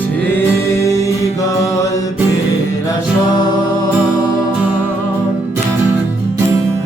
সেই গল্পের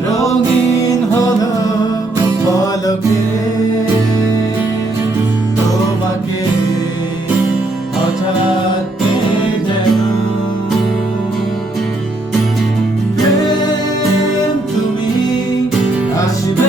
রঙিন হল পলকে তোমাকে হঠাৎ তুমি আসবে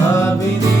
ভাবিনি